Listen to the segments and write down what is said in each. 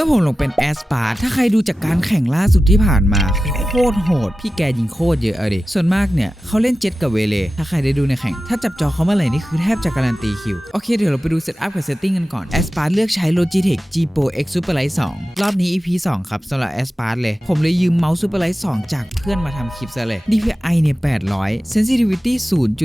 มื่อผมลงเป็นแอสปาร์ถ้าใครดูจากการแข่งล่าสุดที่ผ่านมาคือโคตรโหด พี่แกยิงโคตรเยอะเอาดิส่วนมากเนี่ยเขาเล่นเจ็ตกับเวเล ถ้าใครได้ดูในแข่ง ถ้าจับจอเขาเมื่อไหร่นี่คือแทบจะการันตีคิว โอเคเดี๋ยวเราไปดูเซตอัพกับเซตติ้งกันก่อนแอสปาร์เลือกใช้ Logitech G Pro X Superlight 2 รอบนี้ EP 2 ครับสำหรับแอสปาร์เลย ผมเลยยืมเมาส์ Superlight 2 จากเพื่อนมาทำคลิปซะเลย DPI เนี่ย800 Sensitivity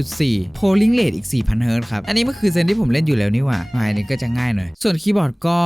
0.4 Polling Rate อีก 4,000 Hz ครับอันนี้มันคือเซนที่ผมเล่นอยู่แล้วนี่หว่ามาอันนี้ก็จะง่ายหน่อยส่วนคีย์บอร์ดก็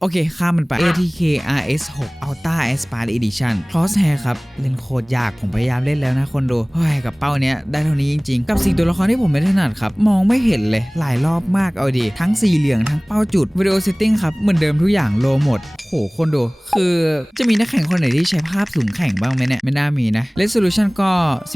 โอเคข้ามมันไป ATK RS6 Ultra Aspire Edition Crosshair ครับ เล่นโคตรยากผมพยายามเล่นแล้วนะคนดูเฮ้ยกับเป้าเนี้ยได้เท่านี้จริงๆ กับสิ่งตัวละครที่ผมไม่ถนัดครับ มองไม่เห็นเลย หลายรอบมากเอาดี ทั้งสีเหลืองทั้งเป้าจุดวิดีโอเซตติ้งครับ เหมือนเดิมทุกอย่างโลหมดโห คนดูคือจะมีนักแข่งคนไหนที่ใช้ภาพสูงแข่งบ้างไหมเนี่ย ไม่น่ามีนะ Resolution ก็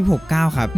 16.9 ครับ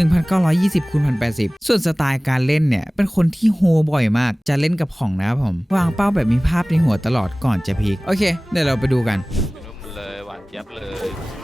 1920คูณ1080 ส่วนสไตล์การเล่นเนี่ย เป็นคนที่โฮบ่อยมาก จะเล่นกับของนะครับผม วางเป้าแบบมีภาพในหัวตลอดก่อนจะพีคโอเค เดี๋ยวเราไปดูกันนุ่มเลยหวานเจี๊ยบเลย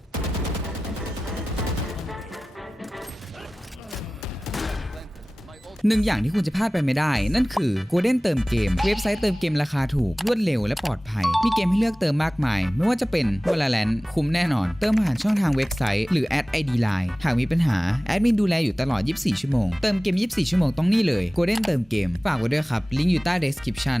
หนึ่งอย่างที่คุณจะพลาดไปไม่ได้ นั่นคือ Golden เติมเกม เว็บไซต์เติมเกมราคาถูกรวดเร็วและปลอดภัย มีเกมให้เลือกเติมมากมาย ไม่ว่าจะเป็น Valorant คุ้มแน่นอน เติมผ่านช่องทางเว็บไซต์หรือแอด ID Line หากมีปัญหาแอดมินดูแลอยู่ตลอด 24 ชั่วโมง เติมเกม 24 ชั่วโมงต้องนี่เลย Golden เติมเกมฝากไว้ด้วยครับลิงก์อยู่ใต้ description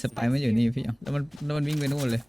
สไปมันอยู่นี่พี่อ๋อแล้วมันแล้วมันวิ่งไปนู่นเลย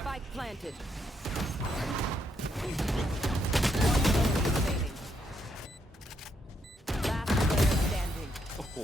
Spike planted. One enemy remaining. Last player standing. โอ้โห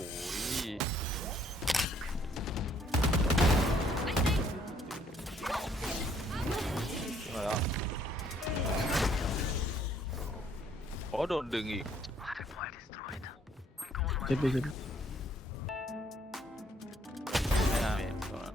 โอ้โดนดึงอีก เจ็บไปเจ็บไม่น่ามีตรงนั้น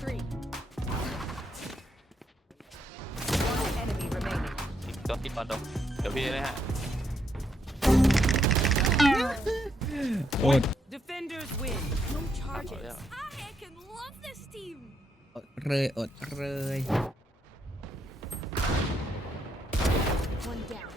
three. One enemy remaining. อีกตัวอีกตอนดมเดี๋ยวพี่นะฮะ โอด Defenders win. No เอา charges. แล้ว I can love this team. อดเลยอดเลย One down.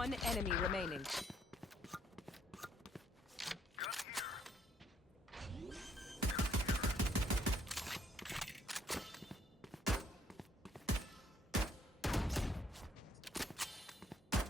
One enemy remaining.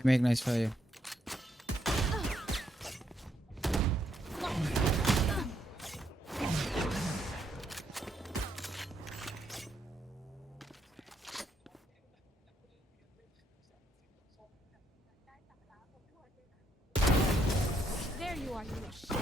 เมกไนส์ไฟ There you are, you little shit.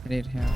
ไม่ได้แทบ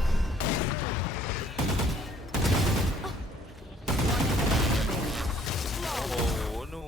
โอ้โหหนู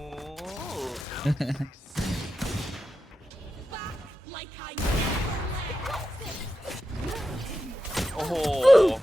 Like I โอ้โหอุ้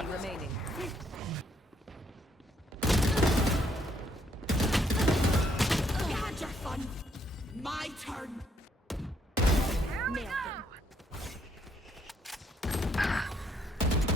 One remaining. You had your fun. My turn.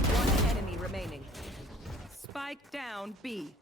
One enemy remaining. Spike down B.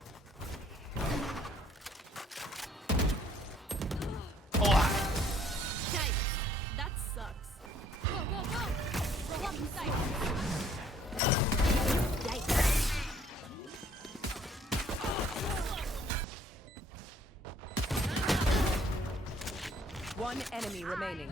One enemy remaining.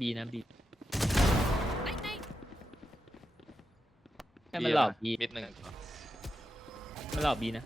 บีนะบี Night night. แค่มันหลอกบี มิดหนึ่ง มันหลอกบีนะ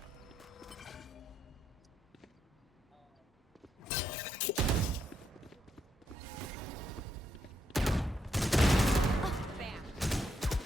Bam.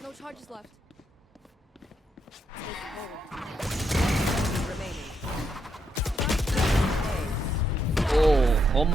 No charges left. ม